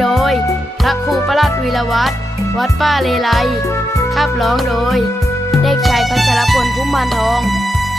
โดย พระครูประหลัดวีรวัตรวัดป้าเลไลขับร้องโดย เด็กชายพัชรพลพุ่มมานทอง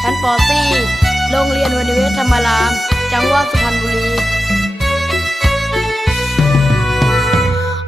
ชั้นป .4 โรงเรียนวนิเวศธรรมราม จังหวัดสุพรรณบุรี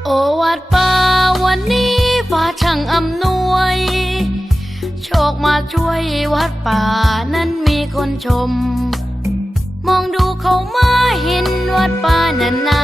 โอวัดป่าวันนี้ฟ้าช่างอำนวย โชคมาช่วยวัดป่านั้นมีคนชม มองดูเขามาเห็นวัดป่านั้นนา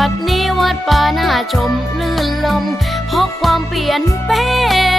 วัดนี้วัดป่าน่าชมลื่นลม เพราะความเปลี่ยนแปล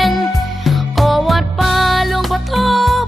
ง โอวัดป่าหลวงพ่อโท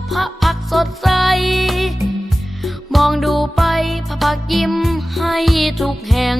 พระพักสดใส มองดูไปพระพักยิ้มให้ทุกแห่ง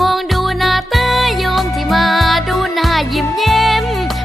มองดูหน้าตาโยมที่มาดูหน้ายิ้มแย้ม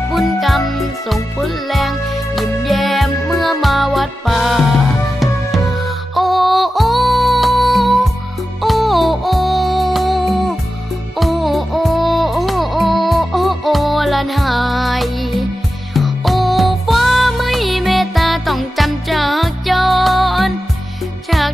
บุญกรรมส่งผลแรง ยิ้มแย้มเมื่อมาวัดป่า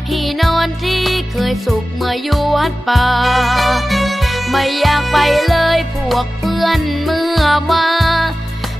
ที่นอนที่เคยสุขเมื่ออยู่วัดป่า ไม่อยากไปเลยพวกเพื่อนเมื่อมา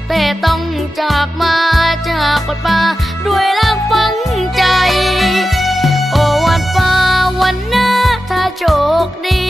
แต่ต้องจากมาจากวัดป่าด้วยรักฝังใจ โอวัดป่าวันหน้าถ้าโชคดี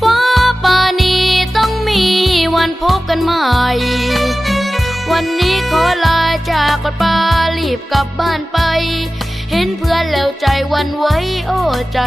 ฟ้าป่านี้ต้องมีวันพบกันใหม่ วันนี้ขอลาจากวัดป่ารีบกลับบ้านไป เห็นเพื่อนแล้วใจวันไหวโอ้ใจ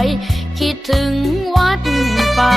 คิดถึงวัดป่า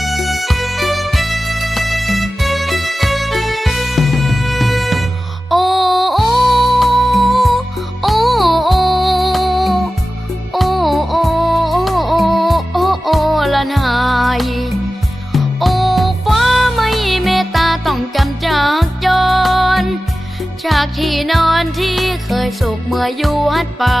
ที่นอนที่เคยสุขเมื่ออยู่วัดป่า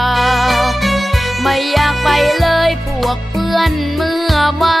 ไม่อยากไปเลยพวกเพื่อนเมื่อมา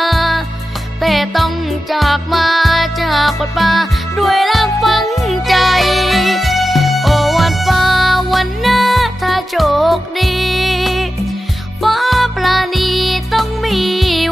แต่ต้องจากมาจากวัดป่าด้วยรักฝังใจ โอวัดป่าวันหน้าถ้าโชคดีฟ้าปลาณีต้องมี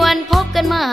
วันพบกันใหม่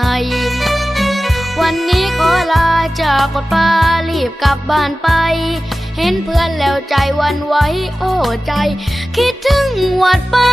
วันนี้ขอลาจากวัดป่ารีบกลับบ้านไป เห็นเพื่อนแล้วใจวันไหวโอ้ใจ คิดถึงวัดป่า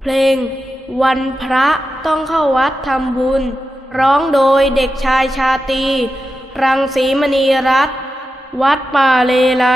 เพลง วันพระต้องเข้าวัดทำบุญ ร้องโดยเด็กชายชาตรีรังสีมณีรัตน์วัดป่าเลไล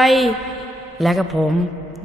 และกับผม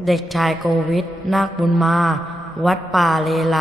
เด็กชายโกวิทนาคบุญมา วัดป่าเลไล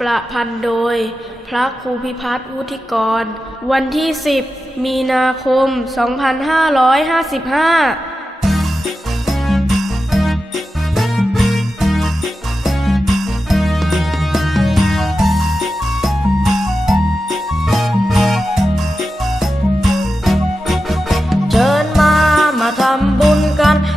ประพันธ์โดย พระครูพิพัฒน์วุฒิกร วันที่ 10 มีนาคม 2555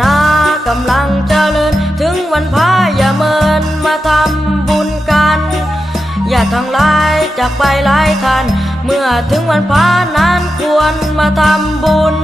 นากำลังเจริญ ถึงวันพระอย่าเมินมาทำบุญกัน อย่าทั้งหลายจากไปหลายท่าน เมื่อถึงวันพระนั้นควรมาทำบุญ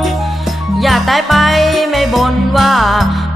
อย่าตายไปไม่บ่นว่า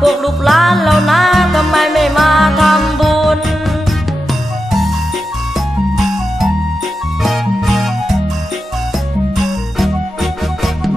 พวกลูกหลานเรานะทำไมไม่มาทำบุญ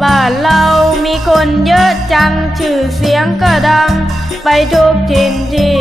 บ้านเรา คนเยอะจัง ชื่อเสียงก็ดัง ไปทุกถิ่นที่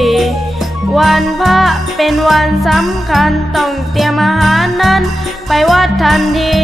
วันพระเป็นวันสำคัญ ต้องเตรียมอาหารนั้น ไปวัดทันที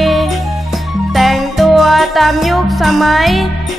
แต่งตัวตามยุคสมัย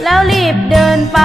แล้วรีบเดินไป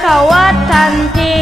เข้าวัดทันที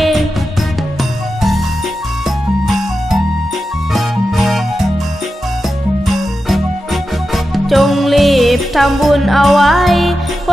จงรีบทำบุญเอาไว้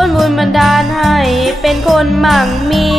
คนบุญบันดาลให้เป็นคนมั่งมี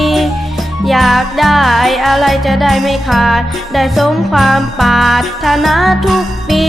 อยากได้อะไรจะได้ไม่ขาด ได้สมความปรารถนาทุกปี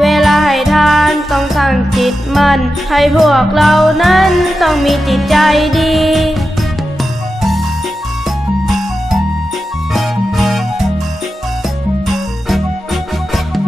เวลาให้ทานต้องตั้งจิตมัน่น ให้พวกเรานั้นต้องมีจิตใจดี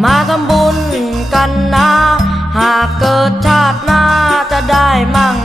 มาทำบุญกันนะ หากเกิดชาติหน้าจะได้มั่ง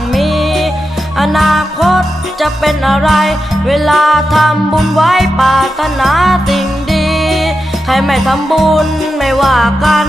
นาคตจะเป็นอะไร เวลาทำบุญไว้ปรารถนาสิ่งดี ใครไม่ทำบุญไม่ว่ากัน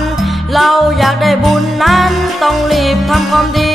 เราอยากได้บุญนั้นต้องรีบทำความดี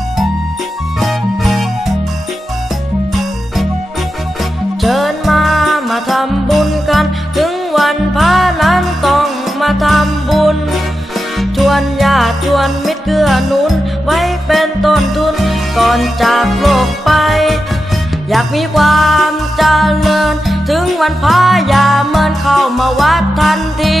มีความเจริญ ถึงวันพายาเมินเข้ามาวัดทันที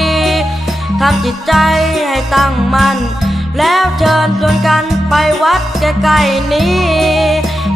ทำจิตใจให้ตั้งมัน่นแล้วเชิญชวนกันไปวัดใกล้ๆนี้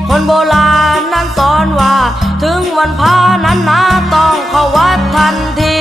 คนโบราณนั้นสอนว่า ถึงวันพานั้นนะต้องเข้าวัดทันที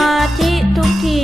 มาธิทุกที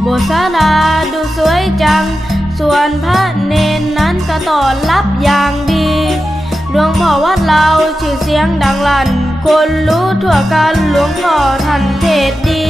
โบสถาลาดูสวยจัง ส่วนพระเนนนั้นก็ต้อนรับอย่างดีหลวงพ่อวัดเราชื่อเสียงดังลั่น คนรู้ทั่วกันหลวงพ่อท่านเทศดี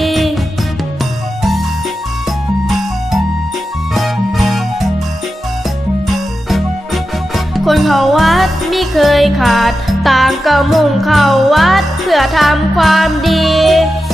คนเขาวัดไม่เคยขาด ต่างก็มุ่งเข้าวัดเพื่อทำความดี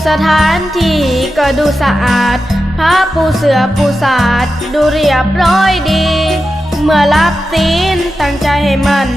สถานที่ก็ดูสะอาดพระผู้เสือผู้สาดดูเรียบร้อยดี เมื่อรับศีลตั้งใจให้มัน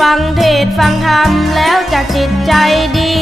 ฟังเทศฟังธรรมแล้วจากจิตใจดี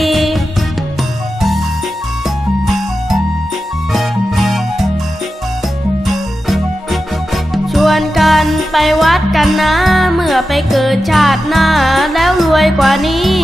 ชวนกันไปวัดกันนะ เมื่อไปเกิดชาติหน้าแล้วรวยกว่านี้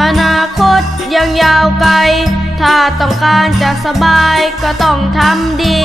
อนาคตยังยาวไกล ถ้าต้องการจะสบายก็ต้องทำดี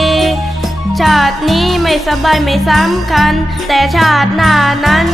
ชาตินี้ไม่สบายไม่สำคัญ แต่ชาติหน้านั้น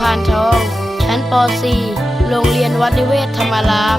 พานทอง ชั้นป .4 โรงเรียนวัดนิเวศธรรมาราม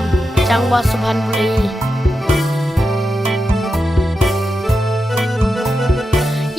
จังหวัดสุพรรณบุรี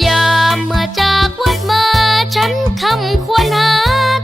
ยามเมื่อจากวัดมาฉันคำควรหา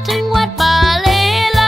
ถึงวัดป่าเลไล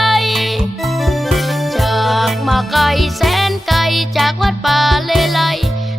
จากมาไกลแสนไกลจากวัดป่าเลไล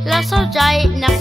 แล้วเศร้าใจหนัก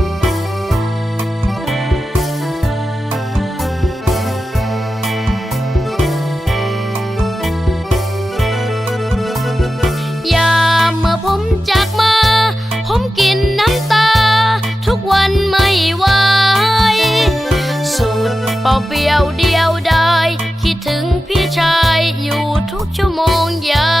อยู่ทุ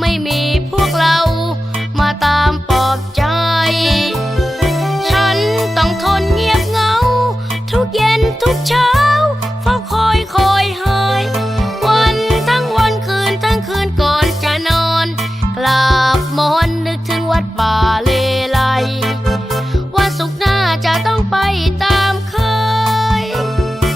ไม่มีพวกเรามาตามปอบใจ ฉันต้องทนเงียบเงา ทุกเย็นทุกเช้า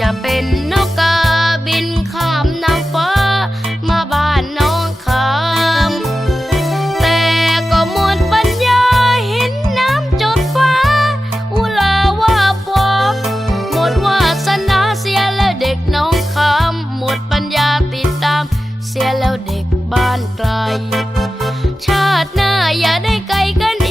จะเป็นนกกา